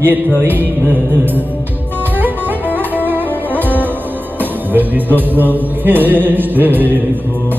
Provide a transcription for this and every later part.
יטיינה ולי דות נם כשתקו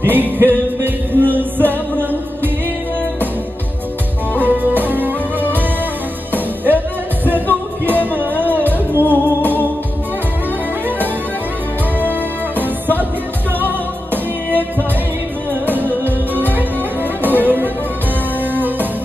דיקה מתנו זמרן פירה אלה צדוק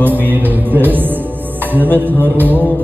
بميلو بس سمت هروم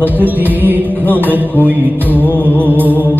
ما تديك كامت كويتو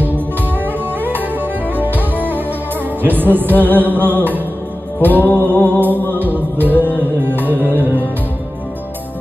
جسا سامة قوم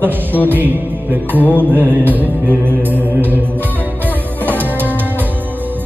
بحشوني تكون ياك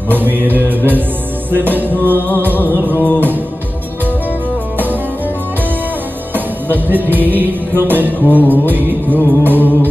بميلو بس سمت هروم مقدرين كملكوا ويكوا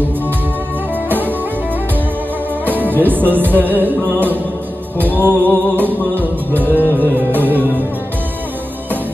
لسه الزمان وما بان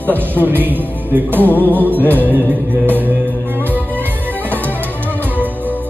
تحشرين تكونك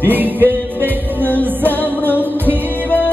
دي قلبك نلزم ركيبة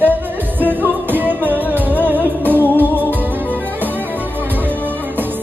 قبل سنوك يبقى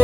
う。